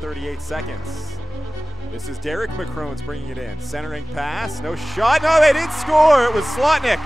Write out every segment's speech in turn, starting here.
38 seconds. This is Derek McCrones bringing it in. Centering pass, no shot. No, they did score. It was Slotnick.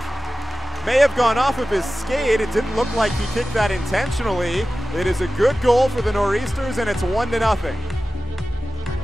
May have gone off of his skate. It didn't look like he kicked that intentionally. It is a good goal for the Nor'easters, and it's one to nothing.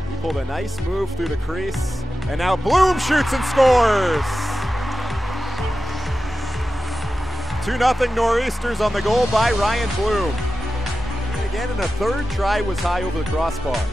He pulled a nice move through the crease, and now Bloom shoots and scores. 2 0 Nor'easters on the goal by Ryan Bloom. And again, in a third try was high over the crossbar.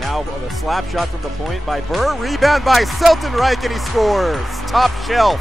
Now the slap shot from the point by Burr. Rebound by Selton Reich, and he scores. Top shelf.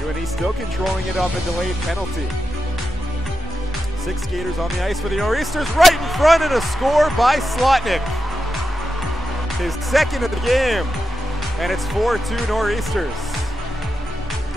UNE still controlling it on the delayed penalty. Six skaters on the ice for the Nor'easters, right in front, and a score by Slotnick. His second of the game, and it's 4-2 Nor'easters.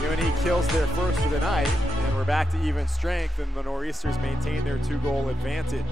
UNE kills their first of the night, and we're back to even strength, and the Nor'easters maintain their two-goal advantage.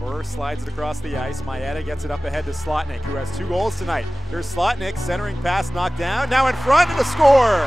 Burr slides it across the ice. Maeda gets it up ahead to Slotnick, who has two goals tonight. Here's Slotnick, centering pass knocked down. Now in front and a score.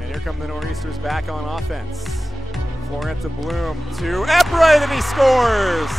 And here come the Nor'easters back on offense. Florent to Bloom to Epright, and he scores.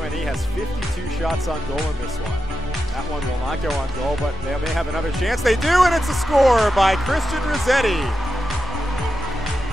UNE has 52 shots on goal in this one. That one will not go on goal, but they may have another chance. They do, and it's a score by Christian Rossetti.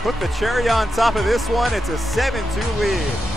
Put the cherry on top of this one. It's a 7 2 lead.